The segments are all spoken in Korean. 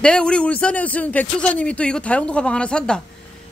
네, 우리 울산에 오신 백조사님이 또 이거 다용도 가방 하나 산다.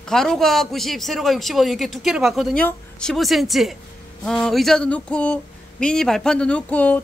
가로가 90, 세로가 65 이렇게 두께를 봤거든요. 15cm. 어, 의자도 놓고 미니 발판도 놓고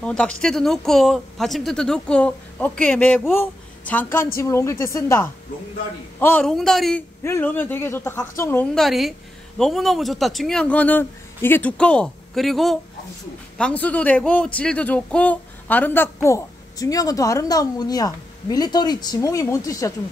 어, 낚싯대도 놓고 받침대도 놓고 어깨에 메고 잠깐 짐을 옮길 때 쓴다. 롱다리 어, 롱다리를 넣으면 되게 좋다. 각종 롱다리. 너무너무 좋다. 중요한 거는 이게 두꺼워. 그리고 방수 방수도 되고 질도 좋고 아름답고 중요한 건더 아름다운 무늬야. 밀리터리 지몽이 뭔 뜻이야? 좀,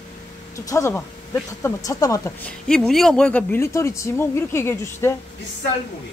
좀 찾아봐. 내가 찾다, 마- 찾다 맞다. 이 무늬가 뭐니까 밀리터리 지몽 이렇게 얘기해 주시대. 빗살 무늬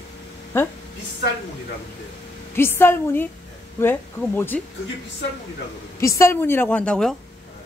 에? 빗살 무늬라는데 빗살 무늬? 왜? 그거 뭐지? 그게 빗살 무늬라 그러거든 빗살 무늬라고 한다고요?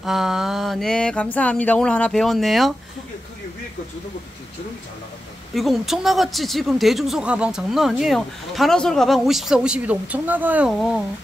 아, 네, 감사합니다. 오늘 하나 배웠네요. 크게 크게 위에 거 주는 것도 저- 저런 게 잘 나간다 이거 엄청 나갔지. 지금 대중소 가방 장난 아니에요. 파라솔 가방 54, 52도 엄청 나가요.